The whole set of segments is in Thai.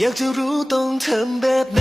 อยากจะรู้ต้องทำแบบไหน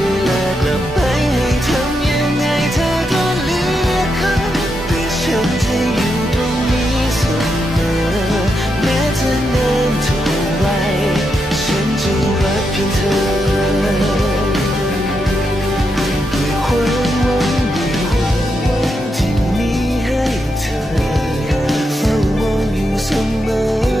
remember